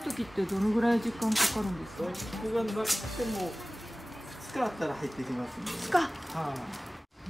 時ってどのぐらい時間かかるんですか？ここがなくても2日あったら入ってきますね。2日？は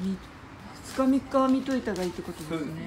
い、に2日3日は見といた方がいいってことですね。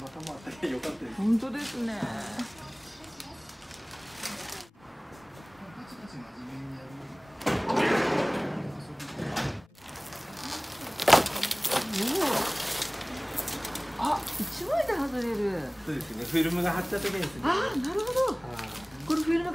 またまたよかったです。本当ですね。あ一枚で外れる。そうですね。フィルムが貼った時にですね。ああなるほど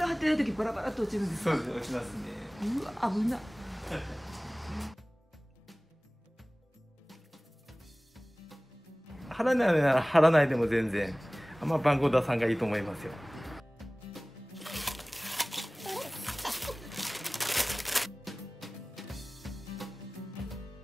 はいこれフィルムが貼ってない時バラバラっと落ちるんですかそうですね落ちますねうわ危な。い貼らないなら貼らないでも全然まあ番号出さんがいいと思いますよ。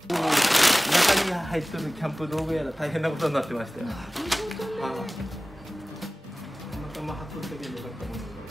中に入ってるキャンプ道具やら大変なことになってましたよ。なるほどね。はいたまたま貼っとったけどよかったものは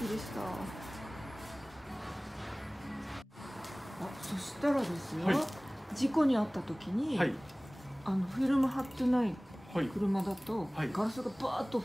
あラッキーでした。あそしたらですよ、はい。事故に遭った時に、はい。あのフィルム貼ってないはい。車だと、はい。ガラスがバーッと降っ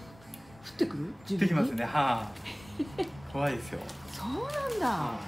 てくる？自分に？ますね。はい 怖いですよ。そうなんだ、は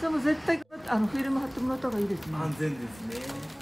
それも絶対あのフィルム貼ってもらった方がいいですね。安全ですね。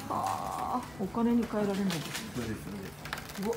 はあ。お金に換えられるんですね。そうですそうです。うわ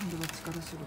今度は力仕事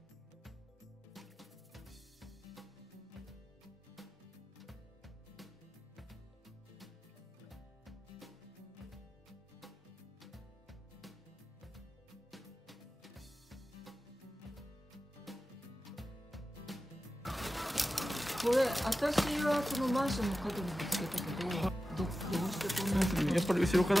これ私はそのマンションの角にぶつけたけどどどうしてこんなにやっぱり後ろから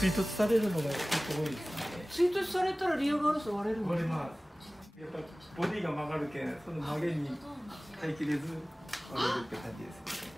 追突されるのが結構多いですね。追突されたらリアガラス割れるの割れますやっぱボディが曲がるけんその曲げに耐えきれず割れるって感じですね。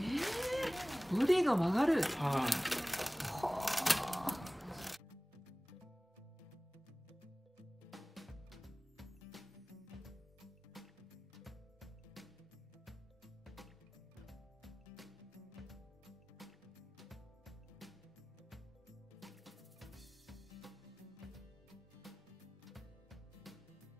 えー、ボディが曲がる。はい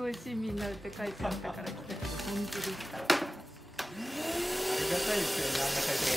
ごい親身になるって書いてあったから来たけど本当でしただってありがたいですよねあんな書いて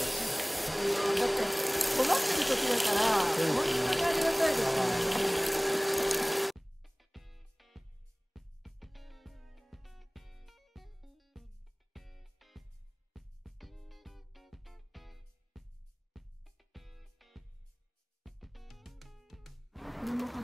困ってる時だから本当にありがたいですね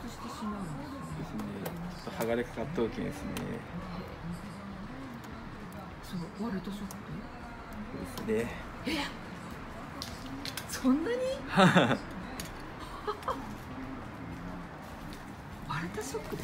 してしまうんですねですね剥がれかかった大きいですねそう割れたショックですね。そんなに割れたショックで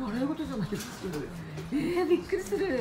笑い。事じゃないですけどえー、びっくりする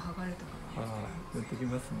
剥がれたからはいやってきますね。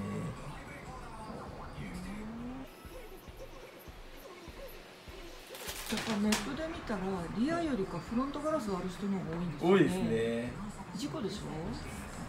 やっぱネットで見たらリアよりかフロントガラス割る人の方が多いんですよね。多いですね。事故でしょ？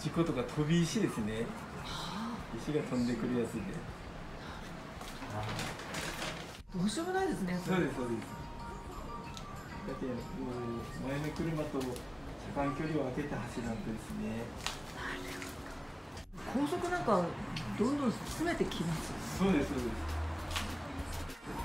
事故とか飛び石ですね。石が飛んでくるやつで。どうしようもないですねそうですそうです。だってもう前の車と車間距離を空けて走らんとですね高速なんかどんどん詰めてきますそうですそうです。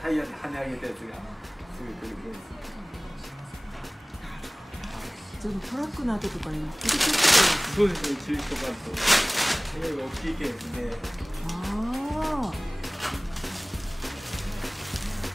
タイヤで跳ね上げたやつがすぐ来るケースそのトラックの後とかに振り切ってそうですね注意しとかんとタイヤが大きいケースでああ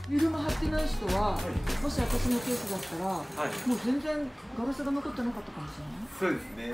フィルム貼ってない人は、いもし私のケースだったら、はい。もう全然ガラスが残ってなかったかもしれない。そうですね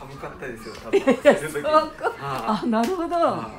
寒かったですよ多分。あなるほど。は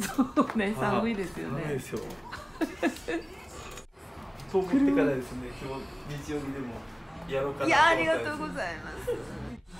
そうねい寒いですよね。寒いですよ。と思ってからですね今日日曜日でもやろうかないやありがとうございます。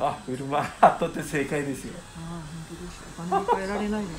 あ車とって正解ですよ。ああ本当ですお金に換えられないです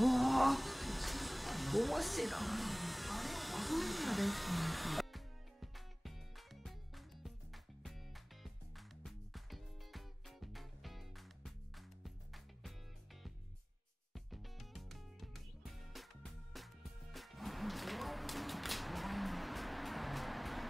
うわあ面白い。こんなですね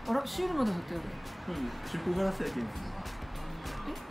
あらシールまで貼ってある。中古ガラスやけんえ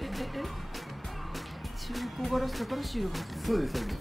えええ？中古ガラスだからシールが貼ってあるそうですそうです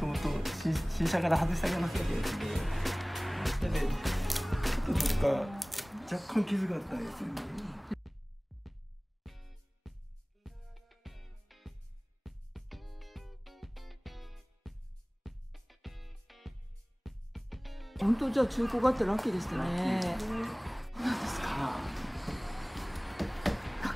もともと新新車から外したガラスやけんででちょっとどっか若干傷があったんですよね。本当じゃあ中古があってラッキーでしたね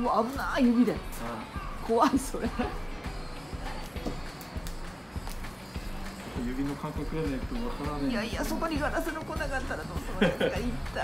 うわ危ない指で。い怖いそれ。指の感覚がないとわからない。いやいやそこにガラスの粉があったらどうするんですかいった。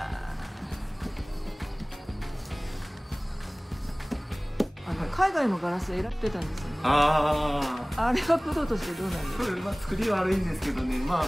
あの海外のガラス選ってたんですよね。あああれはプロとしてどうなんですか？まあ作りは悪いんですけどね。まあ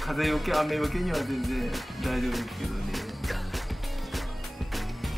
風よけ雨よけには全然大丈夫ですけどね。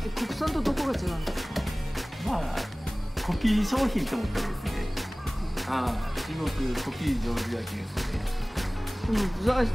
え国産とどこが違うんですか？まあコピー商品と思ったらですね。ああすごくコピー上手やけんですね。でも材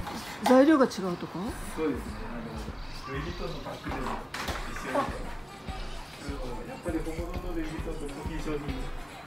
材料が違うとか？そうですね。あのルイ・ヴィトンのバッグでも一緒でやっぱり本物のルイ・ヴィトンとコピー商品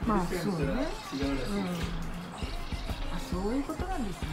まあそう違うらしいうん。あそういうことなんですね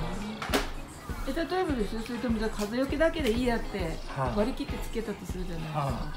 え例えばですよそれともじゃあ風よけだけでいいやってはい。割り切ってつけたとするじゃないですか、は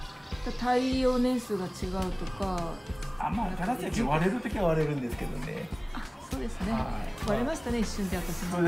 耐用年数が違うとか。あまあガラスやけん割れる時は割れるんですけどね。あそうですね。はい。割れましたね一瞬で私も。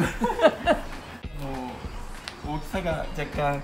大きさが若干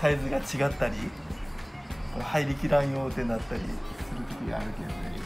サイズが違ったり入りきらんようってなったりする時があるけどね。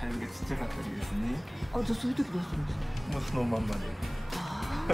サイズがちっちゃかったりですね。あじゃあそういう時どうするんですか？もうそのまんまで。ああ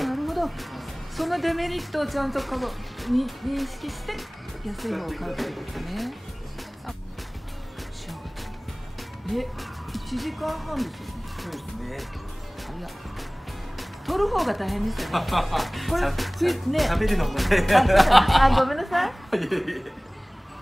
なるほど。そのデメリットをちゃんとかごに認識して安いのを買うということ。ねえ1時間半ですよね。そうですね。いや取る方が大変ですよね。これしゃふね。喋るのもね。ああごめんなさい。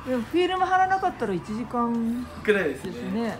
でもフィルム貼らなかったら1時間くらいですね